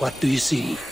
What do you see?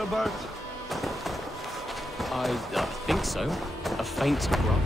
That, jailbird? I uh, think so. A faint grunt.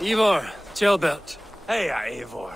Ivar, Ceolbert. Hey, Eivor.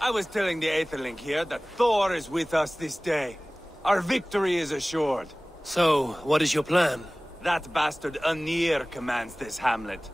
I was telling the Aetheling here that Thor is with us this day. Our victory is assured. So, what is your plan? That bastard Anir commands this hamlet.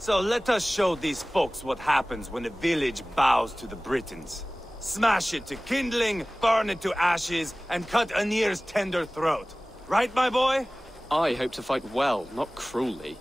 So let us show these folks what happens when a village bows to the Britons. Smash it to kindling, burn it to ashes, and cut Anir's tender throat. Right, my boy? I hope to fight well, not cruelly.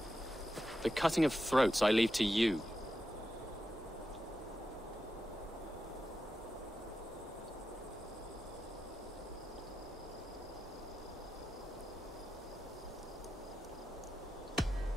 The cutting of throats I leave to you.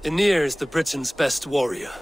Aenir is the Britain's best warrior.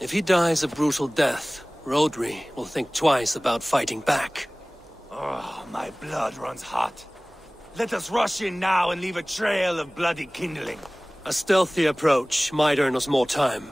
If he dies a brutal death, Rhodri will think twice about fighting back. Oh, my blood runs hot. Let us rush in now and leave a trail of bloody kindling. A stealthy approach might earn us more time.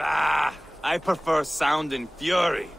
Ah, I prefer sound and fury.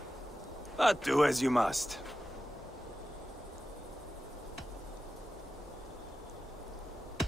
But do as you must.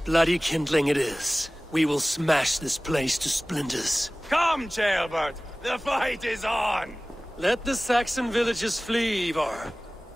Bloody kindling it is. We will smash this place to splinters. Come, Ceolbert! The fight is on! Let the Saxon villages flee, Ivar.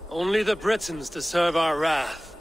Only the Britons deserve our wrath.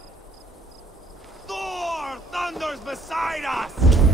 Thor thunders beside us!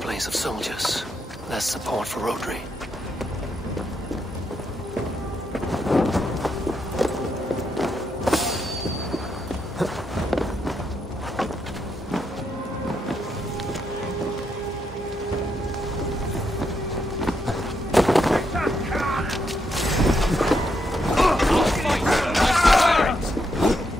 Place of soldiers. Less support for Rhodri.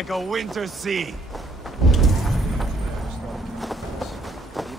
Like a winter sea. You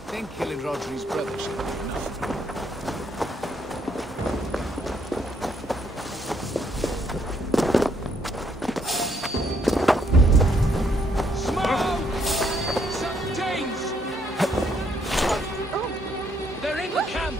think killing Rhodri's brother should be enough? Smoke! Some Danes! They're in the camp!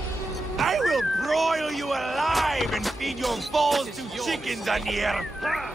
I will broil you alive and feed your balls to chickens, Anir!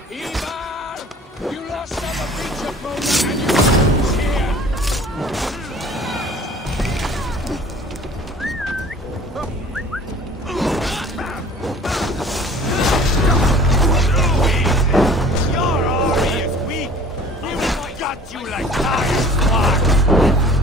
Ivar! You lost on the beach of Mona and you you like fly!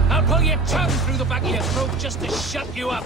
I'll pull your tongue through the back of your throat just to shut you up!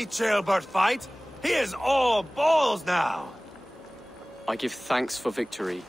See Ceolbert fight? He is all balls now! I give thanks for victory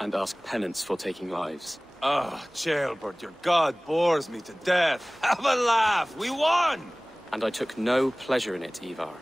and ask penance for taking lives. Ah, Ceolbert, your god bores me to death. Have a laugh! We won! And I took no pleasure in it, Ivar.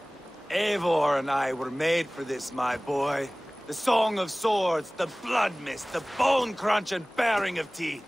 Eivor and I were made for this, my boy. The song of swords, the blood mist, the bone crunch and baring of teeth.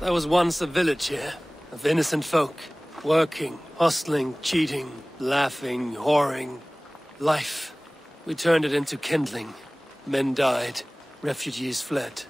There was once a village here, of innocent folk, working, hustling, cheating, laughing, whoring. Life. We turned it into kindling. Men died, refugees fled.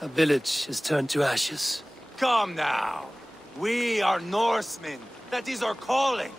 A village is turned to ashes. Come now. We are Norsemen. That is our calling.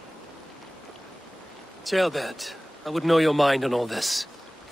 Ceolbert, I would know your mind on all this.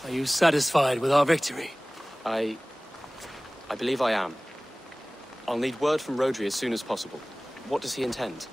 Are you satisfied with our victory? I... I believe I am. I'll need word from Rhodri as soon as possible. What does he intend?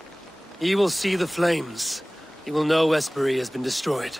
He will see the flames. He will know Espery has been destroyed.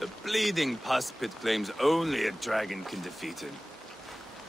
The bleeding pus pit claims only a dragon can defeat him.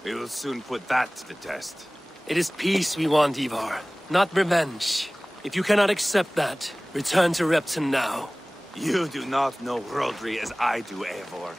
We will soon put that to the test. It is peace we want, Ivar, not revenge. If you cannot accept that, return to Repton now. You do not know Rhodri as I do, Eivor.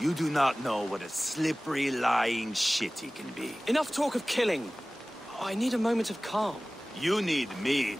You do not know what a slippery, lying shit he can be. Enough talk of killing! I need a moment of calm. You need mead.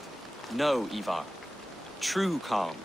No, Ivar. True calm.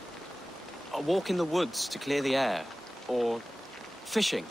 A walk in the woods to clear the air. Or fishing.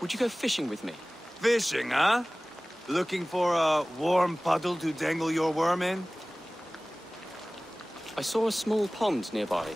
Would you go fishing with me? Fishing, huh? Looking for a warm puddle to dangle your worm in? I saw a small pond nearby.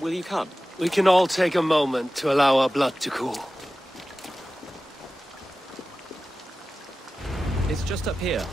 Will you come? We can all take a moment to allow our blood to cool. It's just up here.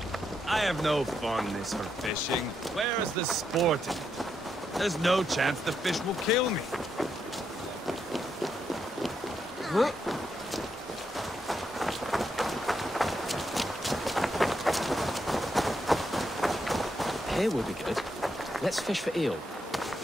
I have no fondness for fishing. Where is the sport in it? There's no chance the fish will kill me. Here would be good. Let's fish for eel.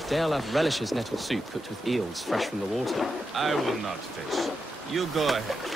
Dale have relishes nettle soup cooked with eels fresh from the water. I will not fish. You go ahead.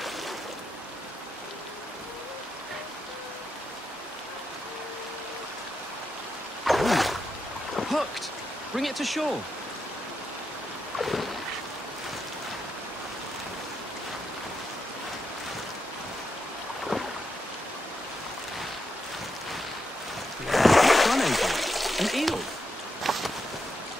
Bring it to shore.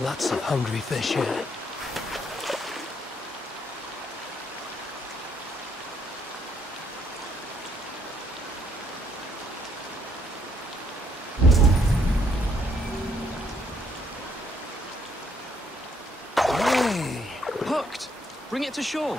Lots of hungry fish here. Bring it to shore.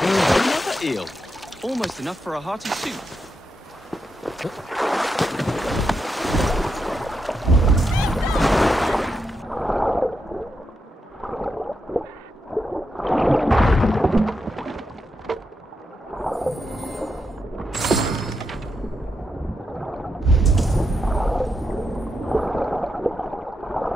Another eel. Almost enough for a hearty soup.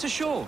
To shore.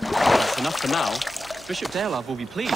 That's enough for now. Bishop Daleav will be pleased.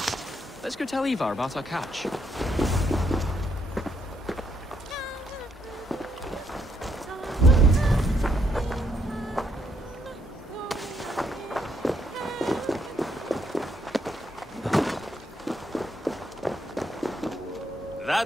Let's go tell Ivar about our catch.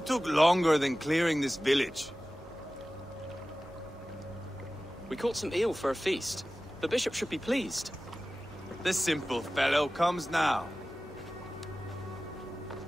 Took longer than clearing this village. We caught some eel for a feast. The bishop should be pleased. The simple fellow comes now.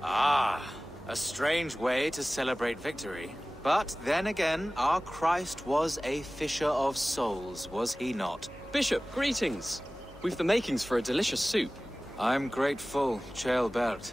Ah, a strange way to celebrate victory. But then again, our Christ was a fisher of souls, was he not? Bishop, greetings. We've the makings for a delicious soup. I'm grateful, Ceolbert,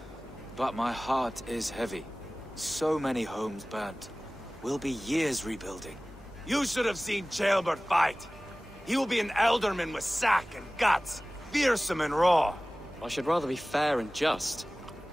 but my heart is heavy. So many homes burnt. We'll be years rebuilding. You should have seen Ceolbert fight. He will be an ealdorman with sack and guts, fearsome and raw. I should rather be fair and just,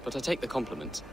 but I take the compliment.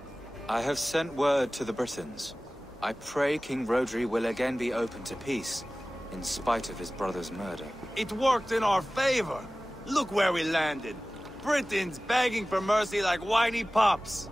I have sent word to the Britons. I pray King Rhodri will again be open to peace, in spite of his brother's murder. It worked in our favor. Look where we landed. Britons begging for mercy like whiny pups.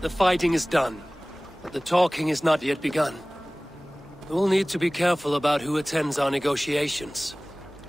The fighting is done, but the talking is not yet begun. We'll need to be careful about who attends our negotiations.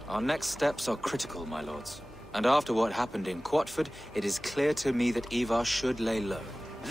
Our next steps are critical, my lords. And after what happened in Quatford, it is clear to me that Ivar should lay low.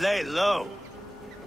Lay low.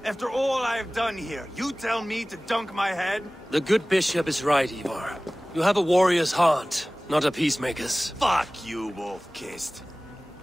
After all I have done here, you tell me to dunk my head? The good bishop is right, Ivar. You have a warrior's heart, not a peacemaker's. Fuck you, Wolf-Kissed.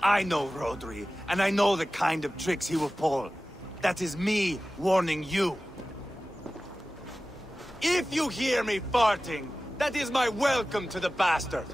I know Rhodri, and I know the kind of tricks he will pull. That is me warning you. If you hear me farting, that is my welcome to the bastard.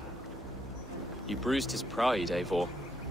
You bruised his pride, Eivor.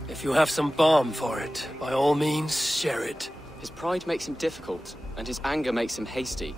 If you have some balm for it, by all means, share it. His pride makes him difficult, and his anger makes him hasty.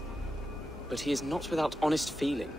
But he is not without honest feeling.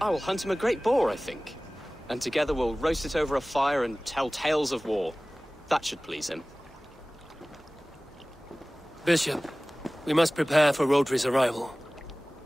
I will hunt him a great boar, I think. And together we'll roast it over a fire and tell tales of war. That should please him. Bishop, we must prepare for Rhodri's arrival.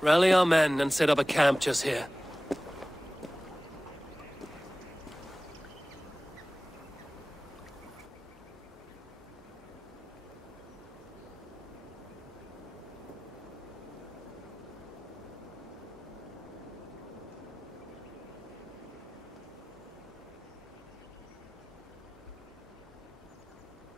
Rally our men and set up a camp just here.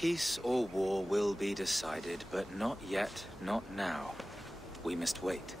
Peace or war will be decided, but not yet, not now. We must wait.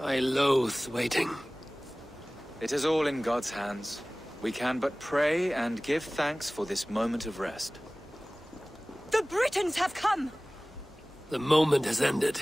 I loathe waiting. It is all in God's hands. We can but pray and give thanks for this moment of rest. The Britons have come! The moment has ended.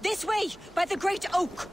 This way, by the Great Oak!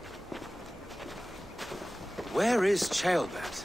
Where is Ceolbert?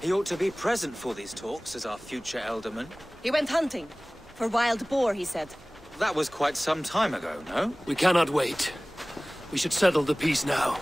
He ought to be present for these talks as our future Ealdorman. He went hunting. For wild boar, he said. That was quite some time ago, no? We cannot wait. We should settle the peace now.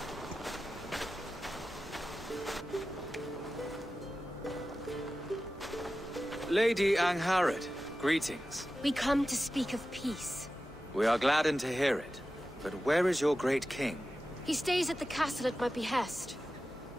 Lady Angharad, greetings. We come to speak of peace. We are gladdened to hear it. But where is your great king? He stays at the castle at my behest.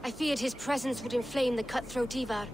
I feared his presence would inflame the cutthroat Ivar.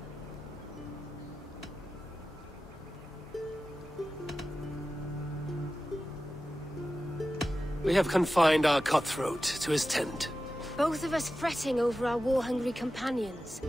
We have confined our cutthroat to his tent. Both of us fretting over our war-hungry companions.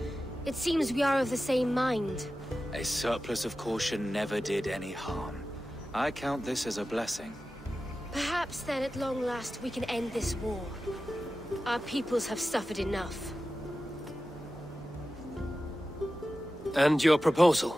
It seems we are of the same mind. A surplus of caution never did any harm. I count this as a blessing. Perhaps then at long last we can end this war. Our peoples have suffered enough. And your proposal?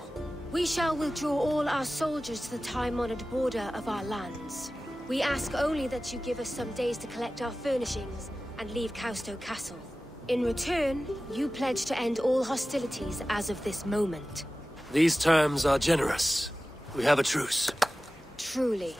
We shall withdraw all our soldiers to the time-honored border of our lands. We ask only that you give us some days to collect our furnishings and leave Causto Castle. In return, you pledge to end all hostilities as of this moment. These terms are generous. We have a truce. Truly.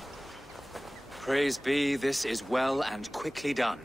Praise be, this is well and quickly done.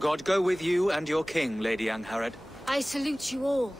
God go with you and your king, Lady Angharad. I salute you all.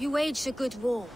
You waged a good war.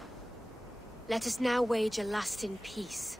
Let us now wage a lasting peace.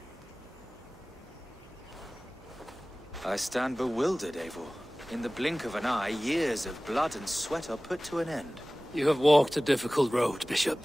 I stand bewildered, Eivor. In the blink of an eye, years of blood and sweat are put to an end. You have walked a difficult road, Bishop.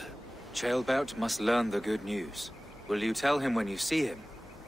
Ceolbert must learn the good news. Will you tell him when you see him?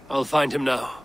I'll find him now.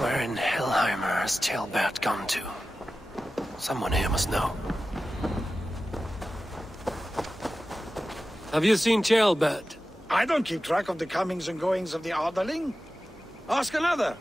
Where in Hellheimer has Ceolbert gone to? Someone here must know. Have you seen Ceolbert? I don't keep track of the comings and goings of the Aetheling. Ask another.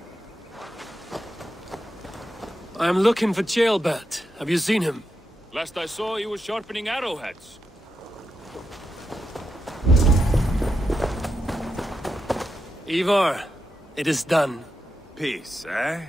I'm looking for Ceolbert. Have you seen him? Last I saw, he was sharpening arrowheads. Ivar, it is done. Peace, eh?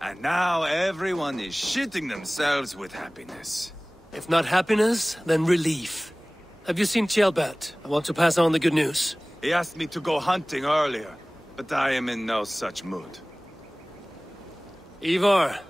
And now everyone is shitting themselves with happiness. If not happiness, then relief. Have you seen Ceolbert? I want to pass on the good news. He asked me to go hunting earlier, but I am in no such mood. Ivar,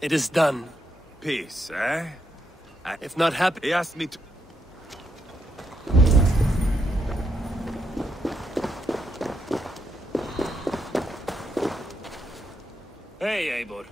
it is done. Peace, eh? If not happy... He asked me to... Hey, Eivor.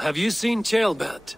Have you seen Ceolbert?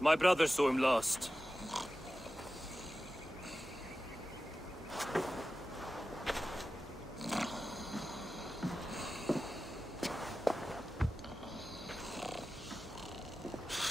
My brother saw him last.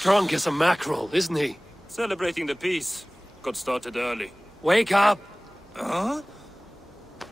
Drunk as a mackerel, isn't he? Celebrating the peace. Got started early. Wake up! Huh?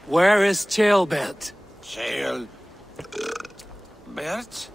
Where is Ceolbert? Chael... Bert?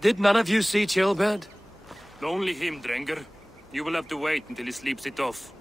Did none of you see Ceolbert? Only him, Drengr. You will have to wait until he sleeps it off.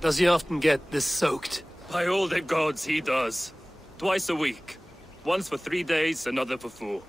Does he often get this soaked? By all the gods, he does. Twice a week. Once for three days, another for four.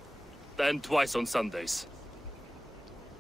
Then twice on Sundays.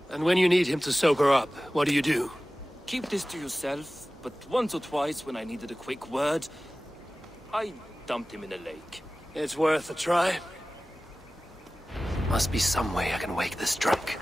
And when you need him to sober up, what do you do? Keep this to yourself, but once or twice when I needed a quick word, I dumped him in a lake. It's worth a try. Must be some way I can wake this drunk.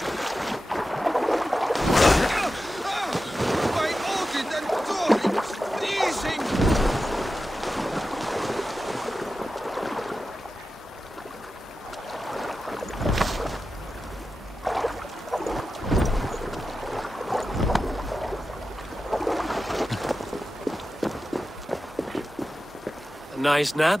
Nice nap?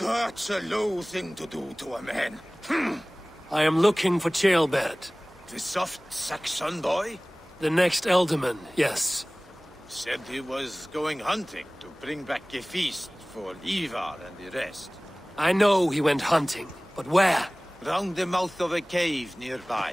That's a low thing to do to a man. Hmm. I am looking for Ceolbert. The soft Saxon boy The next Ealdorman, yes. said he was going hunting to bring back a feast for Ivar and the rest. I know he went hunting, but where? Round the mouth of a cave nearby.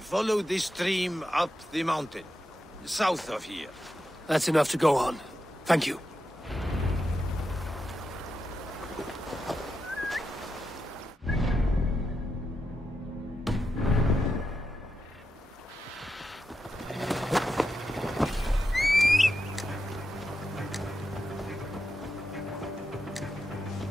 Follow the stream up the mountain. South of here. That's enough to go on. Thank you.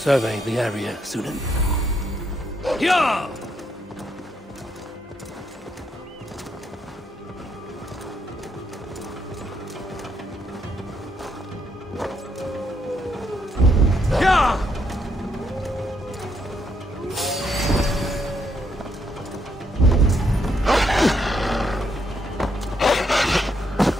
Survey the area, Synin. Yeah!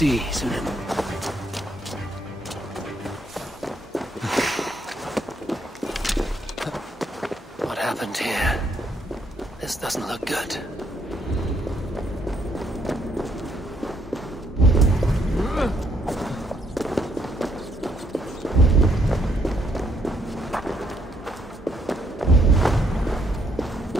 See, Synin?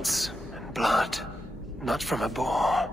And blood. Not from a boar.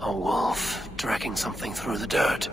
A wolf dragging something through the dirt.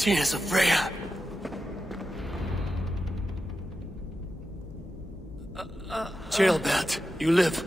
Tears of Freya. Ceolbert, you live.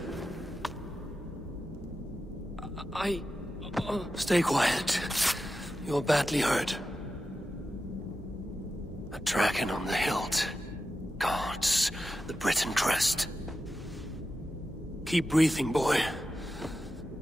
I. Uh, stay quiet. You're badly hurt. A dragon on the hilt. Gods, the Briton crest. Keep breathing, boy.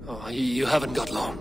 Oh, you, you haven't got long.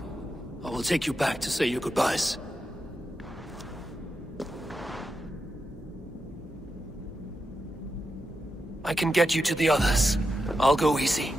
I will take you back to say your goodbyes. I can get you to the others. I'll go easy.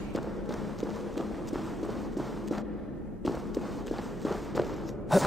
Uh,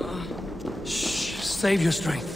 uh, shh, save your strength.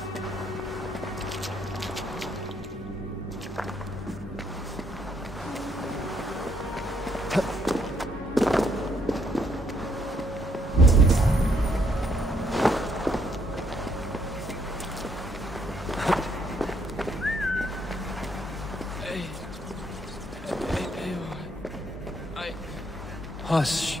Hush.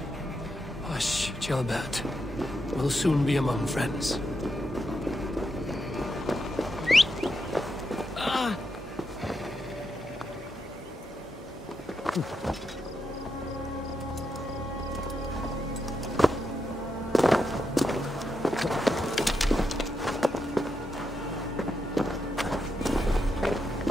Hush, Ceolbert. We'll soon be among friends.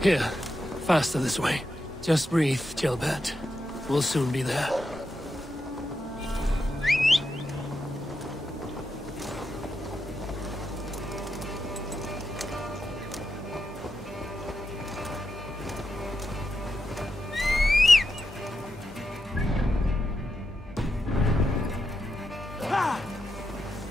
Here, faster this way. Just breathe, Ceolbert. We'll soon be there.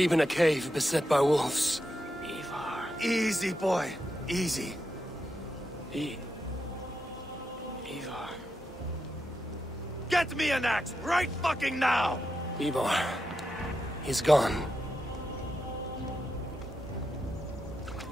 Deep in a cave, beset by wolves. Ivar. Easy, boy. Easy. E... Ivar... Get me an axe, right fucking now! Ivar... He's gone.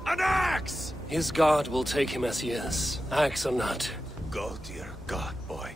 An axe! His god will take him as he is, axe or not. Go to your god, boy.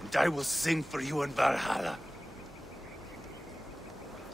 And I will sing for you in Valhalla.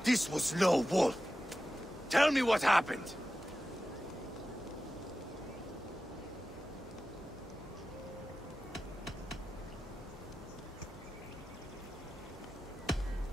This was no wolf. Tell me what happened.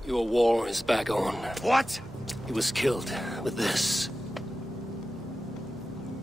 Your war is back on. What? He was killed with this.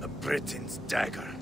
A Briton's dagger.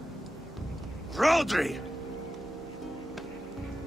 Rhodri!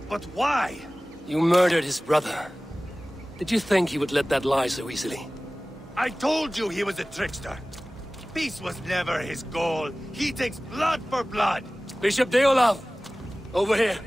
But why? You murdered his brother. Did you think he would let that lie so easily? I told you he was a trickster. Peace was never his goal. He takes blood for blood. Bishop Deolav! Over here.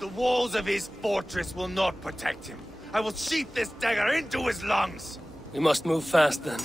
The walls of his fortress will not protect him. I will sheath this dagger into his lungs. We must move fast then.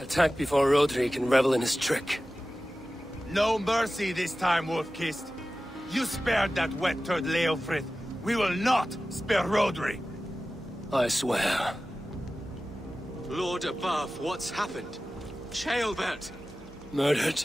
Attack before Rhodri can revel in his trick. No mercy this time, Wolf-Kissed. You spared that wet turd Leofrith. We will not spare Rhodri. I swear. Lord above, what's happened? Ceolbert! Murdered.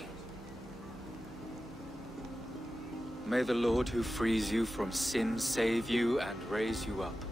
May the Lord who frees you from sin save you and raise you up.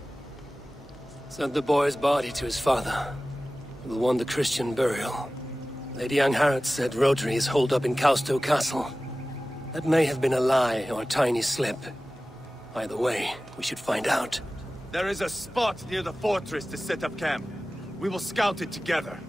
Send the boy's body to his father. He will want the Christian burial. Lady Angharad said Rhodri is holed up in Caustow Castle. That may have been a lie or a tiny slip. Either way, we should find out. There is a spot near the fortress to set up camp. We will scout it together.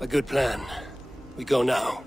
A good plan. We go now.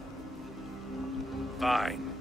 Fine.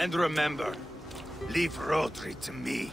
And remember, leave Rhodri to me.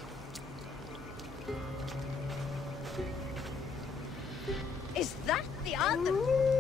Is that the anthem?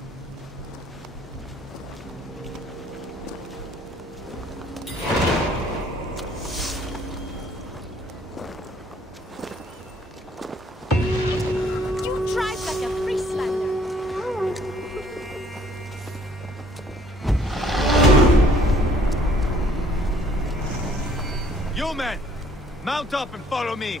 Up and follow me.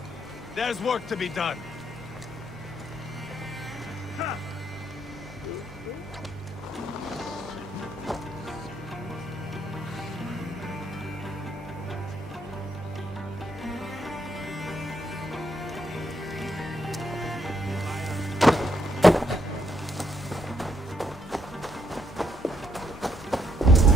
There's work to be done.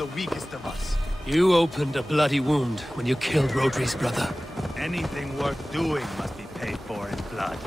The weakest of us. You opened a bloody wound when you killed Rhodri's brother. Anything worth doing must be paid for in blood.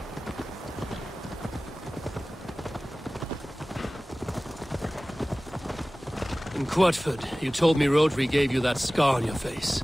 In Quatford, you told me Rhodri gave you that scar on your face.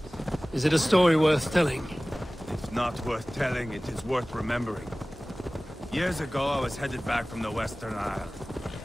Is it a story worth telling? If not worth telling, it is worth remembering. Years ago, I was headed back from the Western Isle.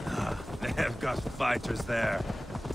Ah, they have got fighters there.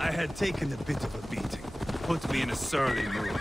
I had taken a bit of a beating. Put me in a surly mood.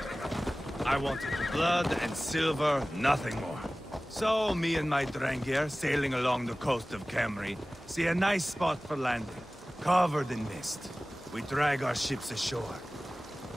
I wanted blood and silver, nothing more. So, me and my Drengir, sailing along the coast of Cymru, see a nice spot for landing, covered in mist. We drag our ships ashore.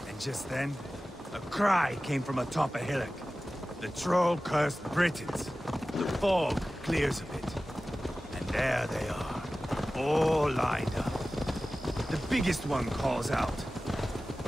And just then, a cry came from atop a hillock. The troll cursed Britons. The fog clears a bit. And there they are, all lined biggest one calls out.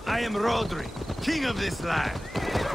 I am Rhodri, king of this land.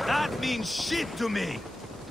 That means shit to me.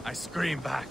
I scream back.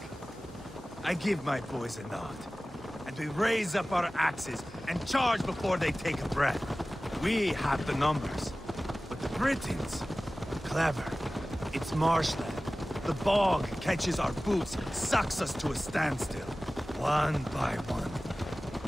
I give my boys a nod. And we raise up our axes and charge before they take a breath. We have the numbers. But the Britons. Clever. It's marshland. The bog catches our boots, sucks us to a standstill. One by one.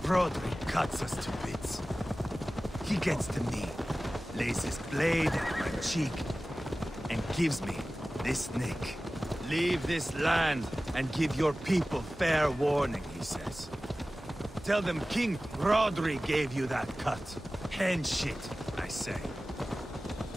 Rhodri cuts us to. He gets to me, lays his blade at my cheek, and gives me this nick. Leave this land and give your people fair warning, he says. Tell them King Rhodri gave you that cut. Hen shit, I say.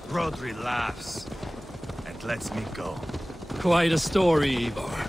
Rhodri laughs and lets me go. Quite a story, Ivar.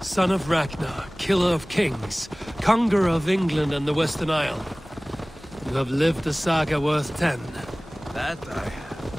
Son of Ragnar, killer of kings, conqueror of England and the Western Isle. You have lived a saga worth ten. That I have.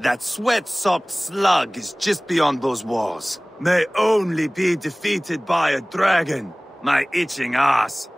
That sweat-sopped slug is just beyond those walls. May only be defeated by a dragon. My itching ass.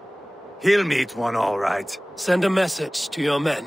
He'll meet one all right. Send a message to your men.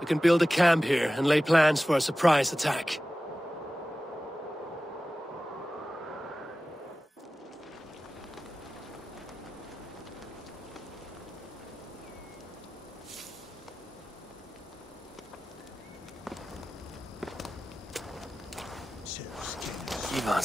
We can build a camp here and lay plans for a surprise attack.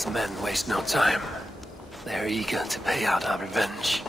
Men waste no time. They're eager to pay out our revenge.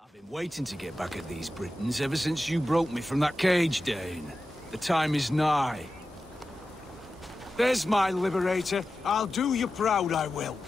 I've been waiting to get back at these Britons ever since you broke me from that cage, Dane. The time is nigh. There's my liberator. I'll do you proud, I will.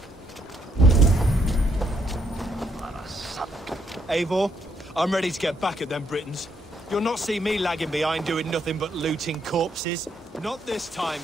Eivor, I'm ready to get back at them Britons. You'll not see me lagging behind doing nothing but looting corpses. Not this time.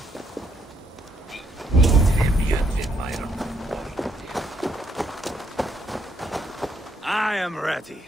I am ready.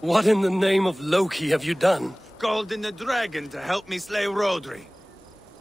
What in the name of Loki have you done? Called in the dragon to help me slay Rhodri.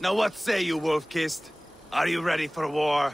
Now what say you, Wolf-Kissed? Are you ready for war?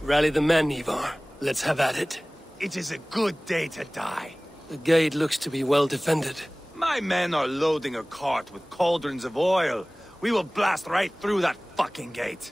Rally the men, Ivar. Let's have at it. It is a good day to die. The gate looks to be well defended. My men are loading a cart with cauldrons of oil. We will blast right through that fucking gate.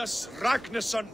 Boneless Ragnarsson.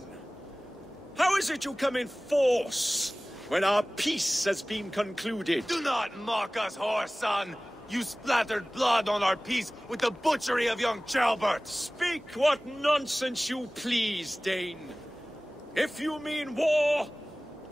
How is it you come in force when our peace has been concluded? Do not mock us, whore son! You splattered blood on our peace with the butchery of young Ceolbert! Speak what nonsense you please, Dane. If you mean war,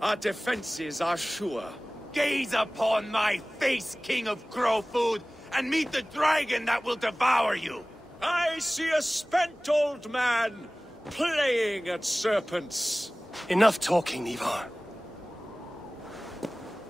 our defenses are sure. Gaze upon my face, King of Crow Food, and meet the dragon that will devour you! I see a spent old man playing at serpents. Enough talking, Ivar.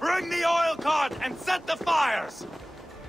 Bring the oil cart and set the fires!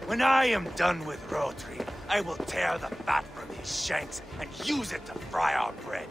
When I am done with Rhodri, I will tear the fat from his shanks and use it to fry our bread.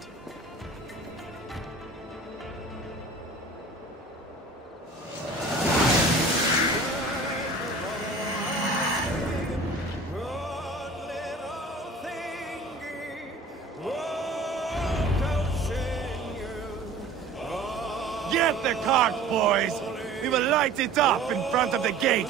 Get the cart, boys! We will light it up in front of the gate!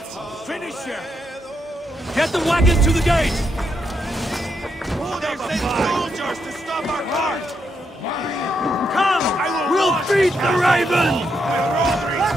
Finish it! Get the wagons to the gate! They've sent soldiers to stop our cart! Come! I will We'll beat the raven! With Roderick's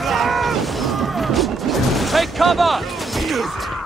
blood! Take cover!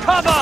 cover!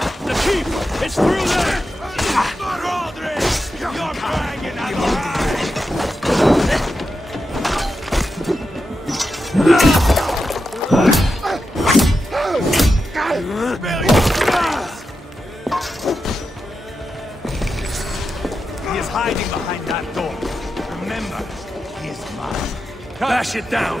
It down!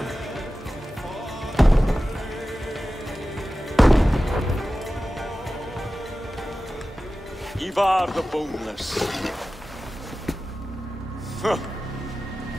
Ivar the Boneless.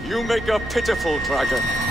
You make a pitiful dragon.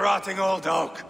Rotting old oak.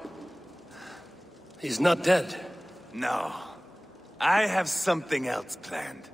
He's not dead. No. I have something else planned.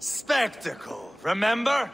Spectacle, remember?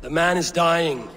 The man is dying.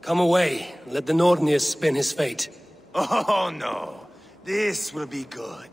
Come away. Let the Nornir spin his fate. Oh, no. This will be good.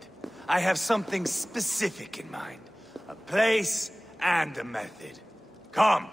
I have something specific in mind. A place and a method. Come.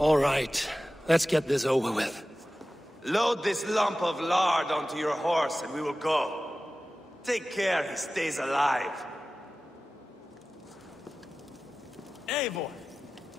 All right. Let's get this over with. Load this lump of lard onto your horse and we will go. Take care he stays alive. Eivor,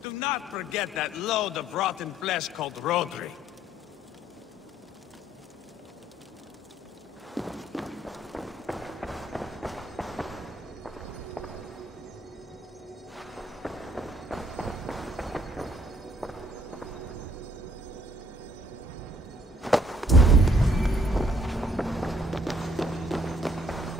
do not forget that load of rotten flesh called Rhodri.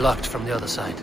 Blocked from the other side.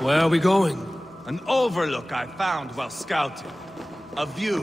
Where are we going? An overlook I found while scouting. A view,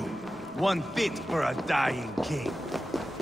one fit for a dying king.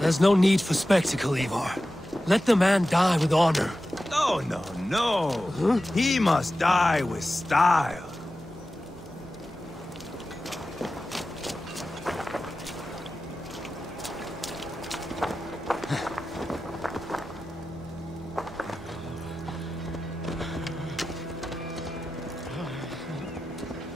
There's no need for spectacle, Ivar. Let the man die with honor. No, no, no. He must die with style.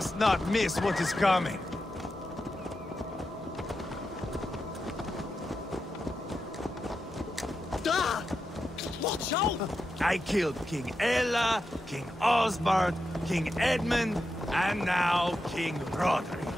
Must not miss what is coming. Dad! Watch out! I killed King Ella, King Osbert, King Edmund, and now King Rhodri.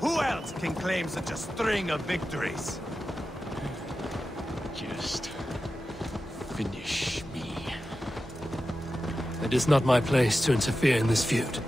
Who else can claim such a string of victories? Just finish me. It is not my place to interfere in this feud.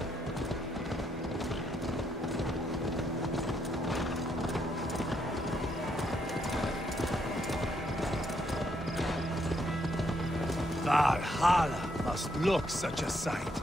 Valhalla must look such a sight.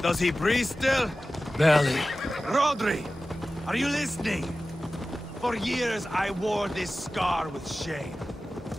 Does he breathe still? Barely. Rhodri, are you listening? For years I wore this scar with shame.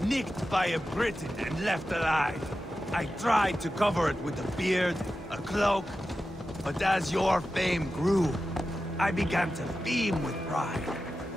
Nicked by a Briton and left alive. I tried to cover it with a beard, a cloak, but as your fame grew, I began to beam with pride.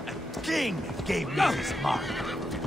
A king gave me this mark.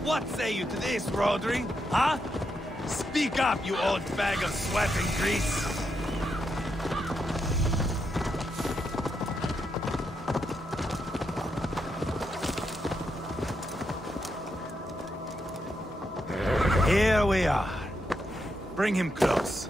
What say you to this, Rhodri? Huh? Speak up, you old bag of sweat and grease. Here we are. Bring him close.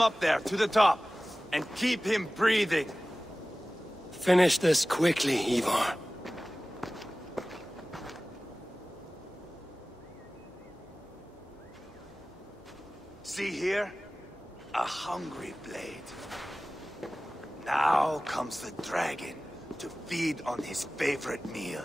Him up there, to the top, and keep him breathing. Finish this quickly, Ivar. See here? A hungry blade. Now comes the dragon to feed on his favorite meal.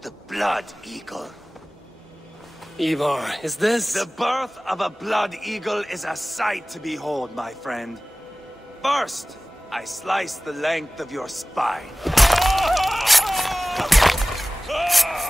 The Blood Eagle. Ivar, is this... The birth of a Blood Eagle is a sight to behold, my friend. First, I slice the length of your spine.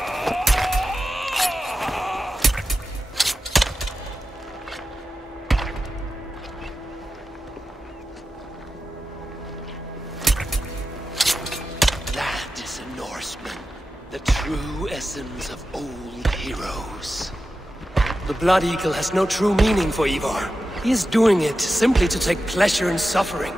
The Blood Eagle has no true meaning for Ivar. He is doing it simply to take pleasure in suffering.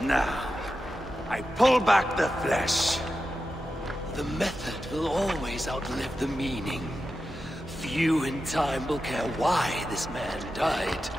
Now, I pull back the flesh. The method will always outlive the meaning. Few in time will care why this man died.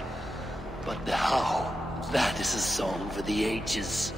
But the how, that is a song for the ages.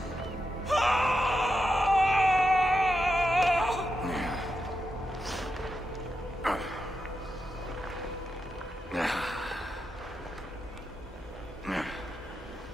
Ah!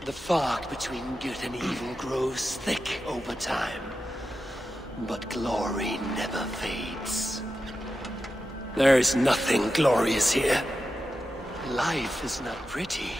The fog between good and evil grows thick over time. But glory never fades. There is nothing glorious here. Life is not pretty.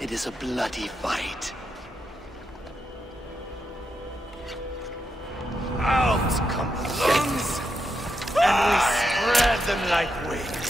It is a bloody fight. Out come the lungs, and we spread them like wings.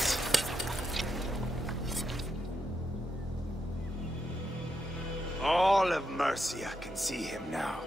All of Mercia can see him now.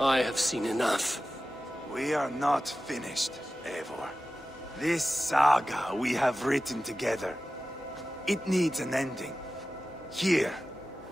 I have seen enough. We are not finished, Eivor. This saga we have written together, it needs an ending. Here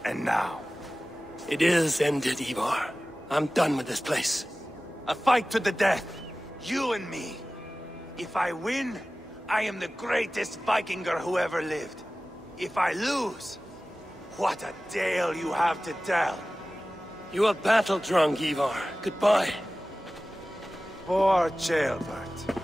and now. It is ended, Ivar. I'm done with this place. A fight to the death. You and me. If I win, I am the greatest Vikinger who ever lived. If I lose, what a tale you have to tell. You are battle drunk, Ivar. Goodbye. Poor Ceolbert.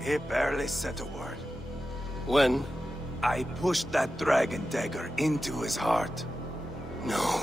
He barely said a word. When? I pushed that dragon dagger into his heart. No.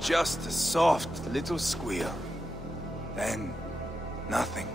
Just a soft little squeal. Then, nothing.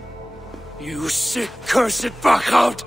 You sick, cursed fuckout!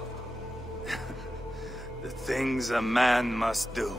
The things a man must do.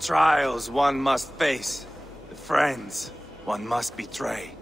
Trials one must face. The friends one must betray.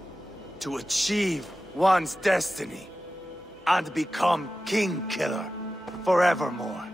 To achieve one's destiny. And become King Killer. Forevermore.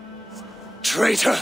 Traitor!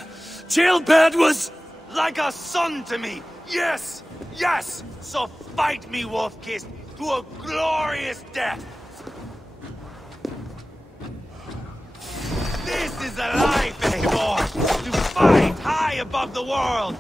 Ceolbert was... Like a son to me! Yes! Yes! So fight me, Wolf-Kissed, to a glorious death! This is a life, Eivor! To fight high above the world!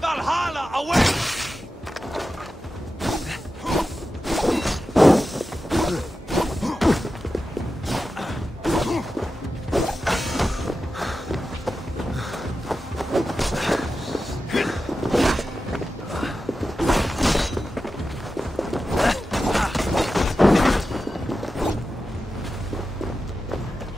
Valhalla awaits!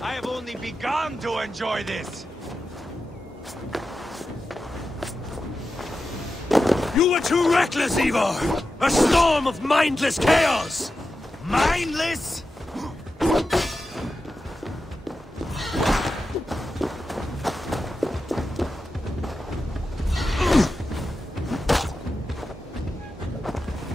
I have only begun to enjoy this. You were too reckless, Eivor! A storm of mindless chaos! Mindless?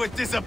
With disappointment.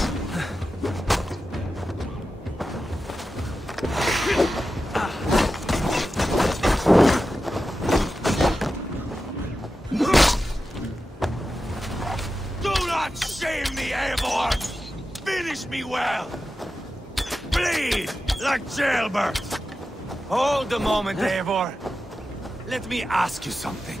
Ask you something.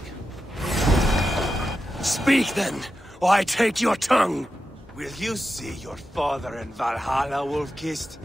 Speak then, or I take your tongue! Will you see your father in Valhalla, Wolf-Kissed?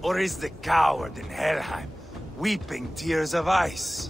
Or is the coward in Helheim weeping tears of ice?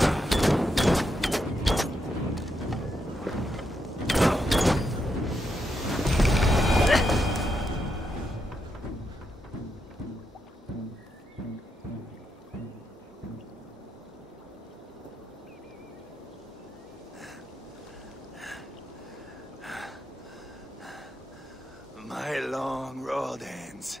Long road ends.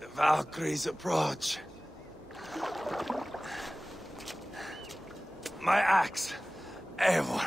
The Valkyries approach. My axe, Eivor.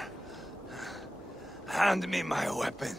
Hand me my weapon.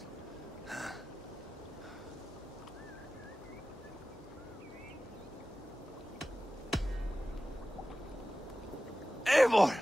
Eivor!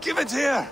Give it here!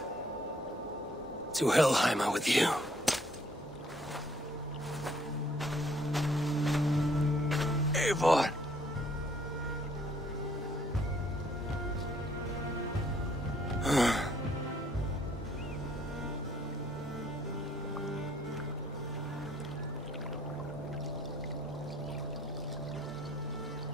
To Helheimer with you.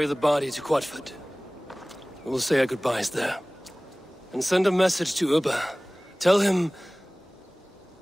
Carry the body to Quatford. We'll say our goodbyes there. And send a message to Ubba. Tell him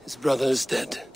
his brother is dead.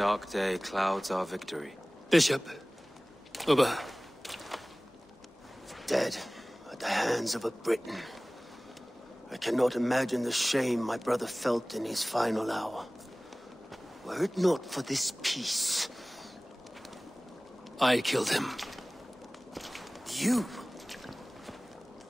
Dark day clouds our victory. Bishop. Ubba. Dead at the hands of a Briton. I cannot imagine the shame my brother felt in his final hour. Were it not for this peace. I killed him. You?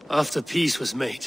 After peace was made,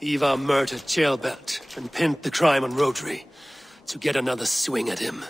Ivar murdered Ceolbert and pinned the crime on Rhodri to get another swing at him.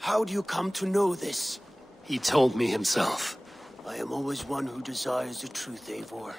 How do you come to know this? He told me himself. I am always one who desires the truth, Eivor.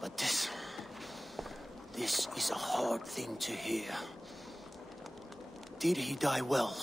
But this... This is a hard thing to hear. Did he die well?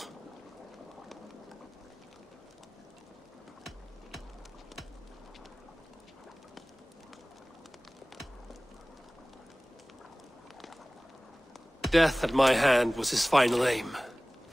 Death at my hand was his final aim.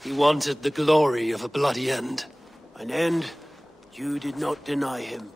He wanted the glory of a bloody end. An end you did not deny him.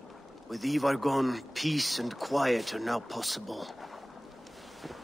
With Ivar gone, peace and quiet are now possible.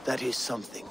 That is something.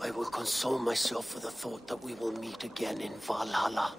I will console myself with the thought that we will meet again in Valhalla.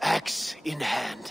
Axe in hand.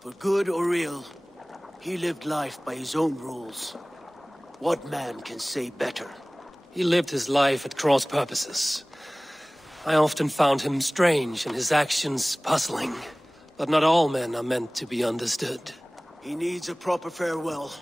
For good or ill, he lived life by his own rules. What man can say better? He lived his life at cross purposes. I often found him strange and his actions puzzling. But not all men are meant to be understood. He needs a proper farewell.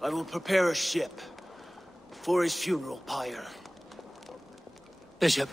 I will prepare a ship for his funeral pyre. Bishop,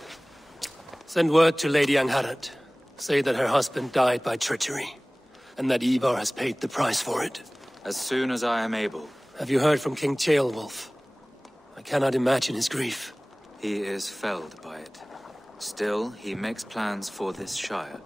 send word to Lady Angharad. Say that her husband died by treachery, and that Ivar has paid the price for it. As soon as I am able. Have you heard from King Ceolwulf? I cannot imagine his grief. He is felled by it. Still, he makes plans for this Shire.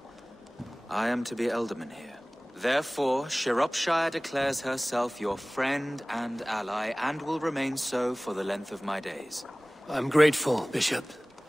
I am to be Ealdorman here. Therefore, Shropshire declares herself your friend and ally, and will remain so for the length of my days. I'm grateful, Bishop.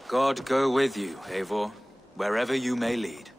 God go with you, Eivor, wherever you may lead.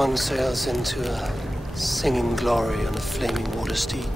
One sails into a singing glory on a flaming water steed.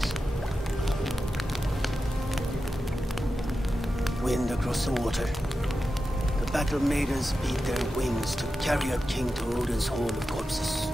Wind across the water. The battle maidens beat their wings to carry a king to Odin's hall of corpses.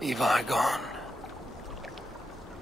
Ivar gone.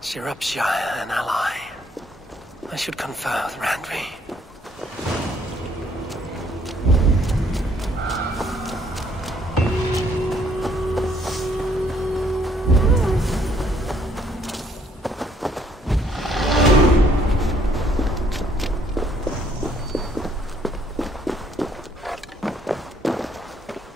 Shropshire an ally. I should confer with Randvi.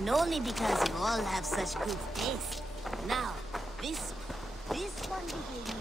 And only because you all have such good taste. Now, this one. This one begins.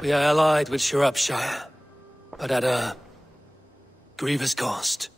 We are allied with Shropshire, but at a grievous cost.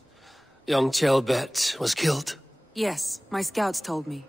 Young Ceolbert was killed. Yes, my scouts told me.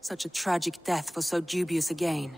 Such a tragic death for so dubious a gain.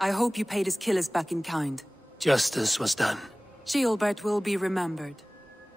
I hope you paid his killers back in kind. Justice was done. Ceolbert will be remembered.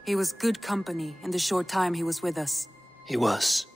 He was good company in the short time he was with us. He was.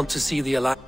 Want to see the Alliance.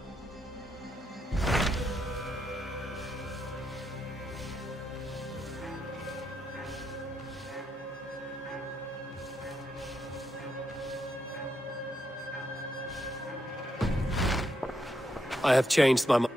I have changed my mind.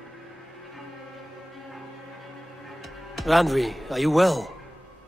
Randvi, are you well?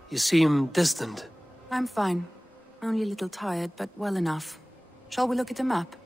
You seem distant. I'm fine. Only a little tired, but well enough. Shall we look at the map?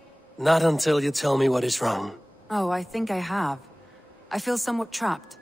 Not until you tell me what is wrong. Oh, I think I have. I feel somewhat trapped.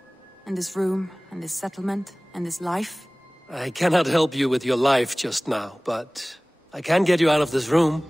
In this room, and this settlement, and this life. I cannot help you with your life just now, but I can get you out of this room.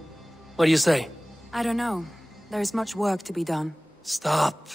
What do you say? I don't know. There is much work to be done. Stop.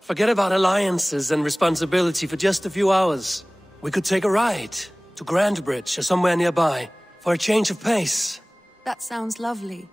Forget about alliances and responsibility for just a few hours. We could take a ride to Grantebridge or somewhere nearby for a change of pace. That sounds lovely.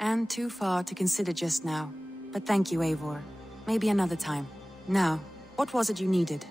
And too far to consider just now. But thank you, Eivor. Maybe another time. Now, what was it you needed?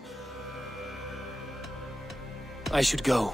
I should go.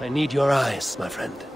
I need your eyes, my friend.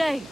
Day.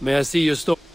May I see your store?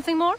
Nothing more?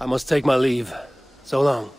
I must take my leave. So long.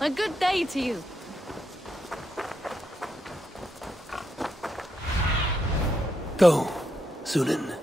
A good day to you. Go, Sunan.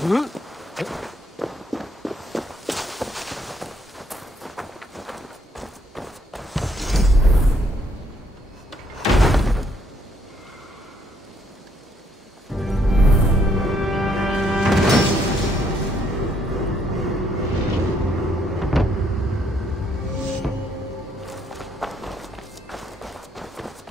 Hmm?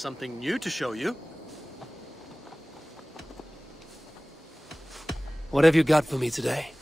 Something new to show you. What have you got for me today?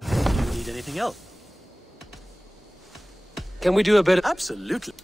Do you need anything else? Can we do a bit. Absolutely.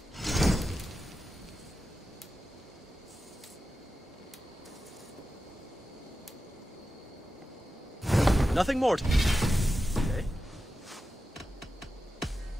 Nothing more. to- Okay.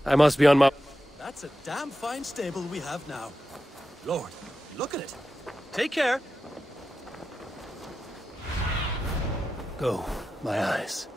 I must be on my... That's a damn fine stable we have now. Lord, look at it. Take care. Go, my eyes.